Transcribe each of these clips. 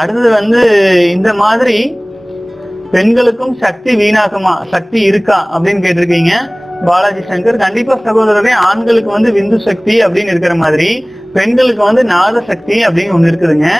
அடுத்தது வந்து இந்த மாதிரி பெண்களுக்கும் சக்தி வீணாகுமா சக்தி இருக்கா அப்படின்னு கேட்டிருக்கீங்க. பாலாஜி சங்கர் கண்டிப்பா சகோதரரே ஆண்களுக்கு வந்து விந்து சக்தி அப்படின்னு இருக்கிற மாதிரி பெண்களுக்கு வந்து நாத சக்தி அப்படின்னு ஒண்ணு இருக்குதுங்க.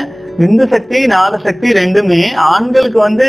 விந்து சக்தி நாத சக்தி ரெண்டுமே ஆண்களுக்கு வந்து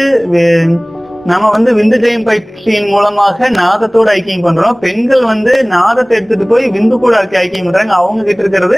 நம்ம வந்து விந்து ஜெயம் பயிற்சியின் மூலமாக நாதத்தோட ஐக்கியம் பண்றோம். பெண்கள் வந்து நாதத்தை எடுத்துட்டு போய் விந்து கூட ஐக்கியம் ஐக்கியம் பண்றாங்க. அவங்க கிட்ட இருக்கிறது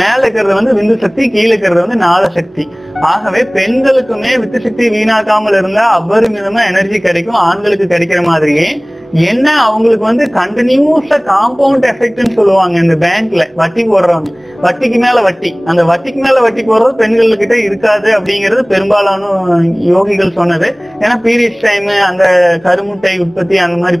மேல இருக்கிறது வந்து விந்து சக்தி கீழே இருக்கிறது வந்து நாத சக்தி. ஆகவே பெண்களுக்குமே வித்து சக்தி வீணாக்காமல் இருந்தா அபரிமிதமா எனர்ஜி கிடைக்கும் ஆண்களுக்கு கிடைக்கிற மாதிரியே. என்ன அவங்களுக்கு வந்து கண்டினியூஸா காம்பவுண்ட் எஃபெக்ட்னு சொல்லுவாங்க இந்த பேங்க்ல வட்டி போடுறவங்க. வட்டிக்கு மேல வட்டி. அந்த வட்டிக்கு மேல வட்டி போடுறது பெண்கள் கிட்ட இருக்காது அப்படிங்கிறது பெரும்பாலான யோகிகள் சொன்னது. ஏன்னா பீரியட்ஸ் டைம் அந்த கருமுட்டை உற்பத்தி அந்த மாதிரி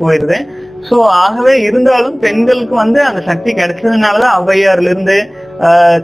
போயிருது. சோ ஆகவே இருந்தாலும் பெண்களுக்கு வந்து அந்த சக்தி கிடைச்சதுனாலதான் ஔவையார்ல இருந்து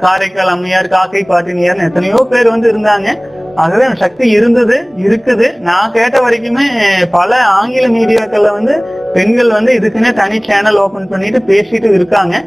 காரைக்கால் அம்மையார் காக்கை பாட்டினியார் எத்தனையோ பேர் வந்து இருந்தாங்க. ஆகவே சக்தி இருந்தது இருக்குது. நான் கேட்ட வரைக்குமே பல ஆங்கில மீடியாக்கள்ல வந்து பெண்கள் வந்து இதுக்குன்னே தனி சேனல் ஓபன் பண்ணிட்டு பேசிட்டு இருக்காங்க.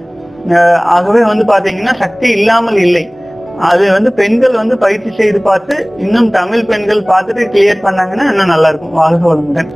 அஹ் ஆகவே வந்து பாத்தீங்கன்னா சக்தி இல்லாமல் இல்லை. அது வந்து பெண்கள் வந்து பயிற்சி செய்து பார்த்து இன்னும் தமிழ் பெண்கள் பார்த்துட்டு கிளியர் பண்ணாங்கன்னா இன்னும் நல்லா இருக்கும். வாழ்க வளமுடன்.